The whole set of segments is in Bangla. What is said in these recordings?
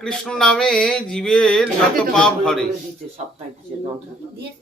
কৃষ্ণ নামে জীবের যত পাপ নটা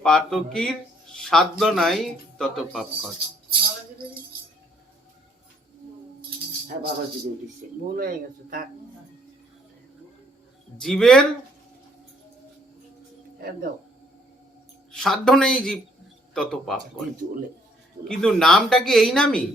পাতকীর সাধ্য নাই তত পাপ করে। হ্যাঁ জীবের সাধ্য নেই জীব তত পাপ করে। কিন্তু নামটা কি এই নামই?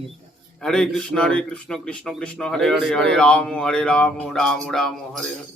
হরে কৃষ্ণ হরে কৃষ্ণ কৃষ্ণ কৃষ্ণ হরে হরে হরে রাম হরে রাম রাম রাম হরে হরে।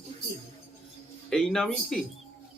এই নামই কি?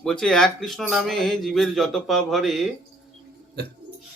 বলছে এক কৃষ্ণ নামে জীবের যত পাপ হরে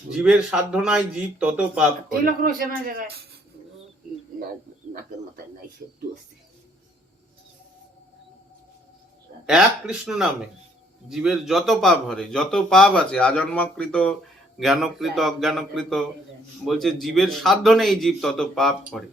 জীবের সাধ্য নাই জীব তত পাপ এক কৃষ্ণ নামে জীবের যত পাপ হরে যত পাপ আছে আজন্মকৃত জ্ঞানকৃত অজ্ঞানকৃত বলছে জীবের সাধ্য নেই জীব তত পাপ করে।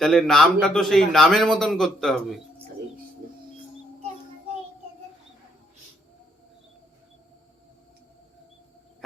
তাহলে নামটা তো সেই নামের মতন করতে হবে হরে কৃষ্ণ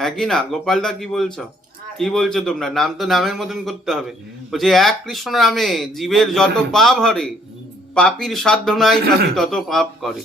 হ্যাঁ কি না গোপালদা কি বলছো? কি বলছো তোমরা? নাম তো নামের মতন করতে হবে। বলছে এক কৃষ্ণ নামে জীবের যত পাপ হরে পাপির সাধ্য নাই পাপি তত পাপ করে।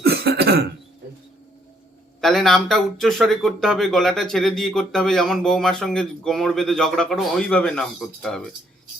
তাহলে নামটা উচ্চস্বরে করতে হবে গলাটা ছেড়ে দিয়ে করতে হবে যেমন বৌমার সঙ্গে কোমর বেঁধে ঝগড়া করো ওইভাবে নাম করতে হবে।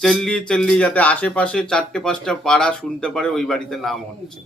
চেল্লিয়ে চেল্লিয়ে যাতে আশেপাশে চারটে পাঁচটা পাড়া শুনতে পারে ওই বাড়িতে নাম হচ্ছে।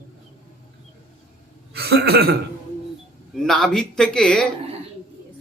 নাভির থেকে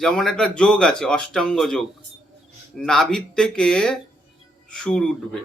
যেমন একটা যোগ আছে, অষ্টাঙ্গ যোগ। নাভির থেকে সুর উঠবে,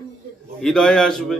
হৃদয়ে আসবে,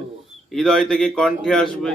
হৃদয় থেকে কণ্ঠে আসবে,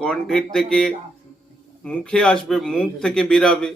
কণ্ঠের থেকে মুখে আসবে, মুখ থেকে বেরাবে,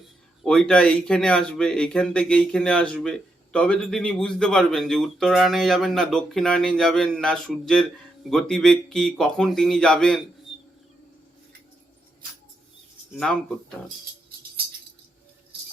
ওইটা এইখানে আসবে, এইখান থেকে এইখানে আসবে। তবে তো তিনি বুঝতে পারবেন যে উত্তরায়ণে যাবেন না দক্ষিণায়নে যাবেন না, সূর্যের গতিবেগ কি, কখন তিনি যাবেন। নাম করতে হবে।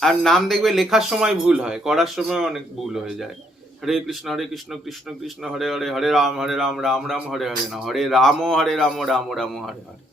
আর নাম দেখবে লেখার সময় ভুল হয় করার সময় অনেক ভুল হয়ে যায়। হরে কৃষ্ণ হরে কৃষ্ণ কৃষ্ণ কৃষ্ণ হরে হরে হরে রাম হরে রাম রাম রাম হরে হরে না হরে রাম হরে রাম রাম রাম হরে হরে।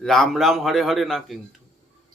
রাম রাম হরে হরে না কিন্তু।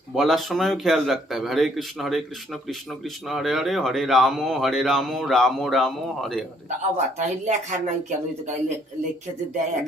বলার সময়ও খেয়াল রাখতে হবে হরে কৃষ্ণ হরে কৃষ্ণ কৃষ্ণ কৃষ্ণ হরে হরে হরে রাম হরে রাম রাম রাম হরে হরে।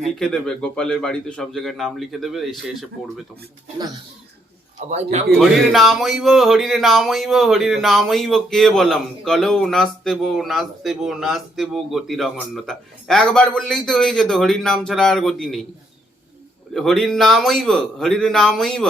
লেখা দেবে গোপালের বাড়িতে সব জায়গায় নাম লিখে দেবে এসে এসে পড়বে তুমি। হরির নামইব হরির নামইব হরির নামইব কে বলম কলৌ নাচতেব নাচতেব নাচতেব গতির অগণ্যতা একবার বললেই তো হয়ে যেত হরির নাম ছাড়া আর গতি নেই। হরির নামইব হরির নামইব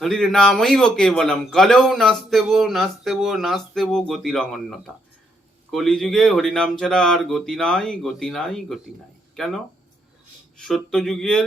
হরির নামইব কে বলম কলৌ নাচতেব নাচতেব নাচতেব গতির অগণ্যতা কলিযুগে হরিনাম ছাড়া আর গতি নাই গতি নাই গতি নাই। কেন? সত্যযুগের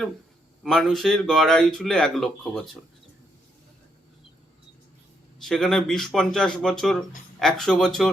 মানুষের গড় আয়ু ছিল এক লক্ষ বছর। সেখানে বিশ পঞ্চাশ বছর, একশো বছর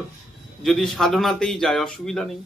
যদি সাধনাতেই যায়, অসুবিধা নেই।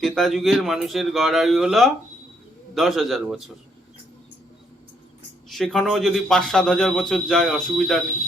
তেতা যুগের মানুষের গড় আয়ু হলো দশ হাজার বছর। সেখানেও যদি পাঁচ, সাত হাজার বছর যায়, অসুবিধা নেই।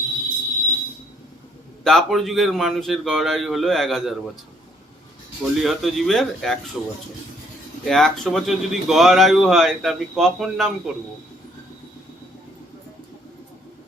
দাপর যুগের মানুষের গড় আয়ু হলো এক হাজার বছর। কলিহত জীবের একশো বছর। একশো বছর যদি গড় আয়ু হয়, তা আমি কখন নাম করব?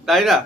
তাই না?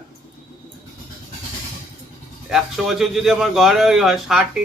একশো বছর যদি আমার গড় হয় ষাটে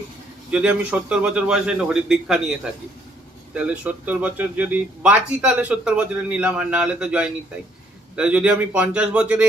যদি আমি সত্তর বছর বয়সে হরির দীক্ষা নিয়ে থাকি, তাহলে সত্তর বছর যদি বাঁচি, তাহলে সত্তর বছরে নিলাম, আর না হলে তো জয়নি তাই। তাহলে যদি আমি পঞ্চাশ বছরে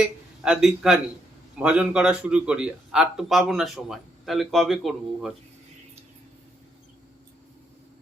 দীক্ষা নিই, ভজন করা শুরু করি, আর তো পাবো না সময়, তাহলে কবে করব ভজন?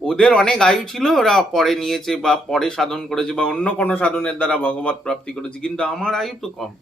ওদের অনেক আয়ু ছিল, ওরা পরে নিয়েছে বা পরে সাধন করেছে বা অন্য কোনো সাধনের দ্বারা ভগবত প্রাপ্তি করেছে, কিন্তু আমার আয়ু তো কম।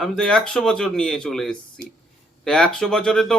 আমি তো একশো বছর নিয়ে চলে এসেছি। তো একশো বছরে তো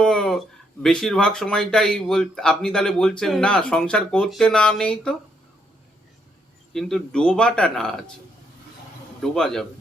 বেশিরভাগ সময়টাই আপনি তাহলে বলছেন না সংসার করতে না নেই তো? কিন্তু ডোবাটা না আছে। ডোবা যাবে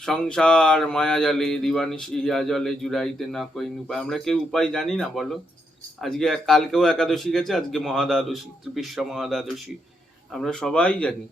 সংসার মায়া জলে দিবানিশি ইয়া জলে জুড়াইতে না কই উপায় আমরা কেউ উপায় জানি না বলো। আজকে কালকেও একাদশী গেছে আজকে মহাদ্বাদশী ত্রিপিশ্ব মহাদ্বাদশী। আমরা সবাই জানি।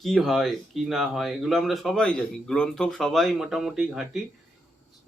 কি হয়, কি না হয়, এগুলো আমরা সবাই জানি। গ্রন্থ সবাই মোটামুটি ঘাঁটি।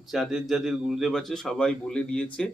যাদের যাদের গুরুদেব আছে, সবাই বলে দিয়েছে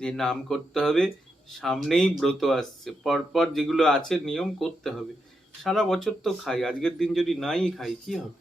যে নাম করতে হবে, সামনেই ব্রত আসছে। পরপর যেগুলো আছে, নিয়ম করতে হবে। সারা বছর তো খাই, আজকের দিন যদি নাই খাই, কি হবে?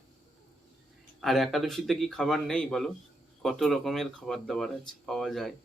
আর একাদশীতে কি খাবার নেই, বলো? কত রকমের খাবার দাবার আছে, পাওয়া যায়।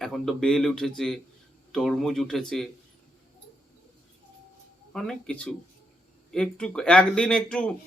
এখন তো বেল উঠেছে, তরমুজ উঠেছে। অনেক কিছু। একটু, একদিন একটু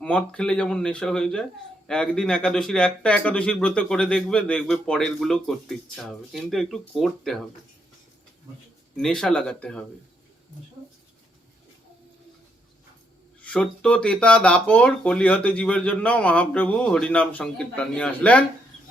মদ খেলে যেমন নেশা হয়ে যায়, একদিন একাদশীর, একটা একাদশীর ব্রত করে দেখবে দেখবে পরেরগুলো করতে ইচ্ছা হবে। কিন্তু একটু করতে হবে। নেশা লাগাতে হবে। সত্য তেতা দাপর, কলিহত জীবের জন্য মহাপ্রভু হরিনাম সংকীর্তন নিয়ে আসলেন।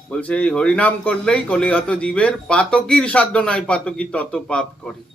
বলছে, এই হরিনাম করলেই কলিহত জীবের পাতকির সাধ্য নয় পাতকি তত পাপ করে।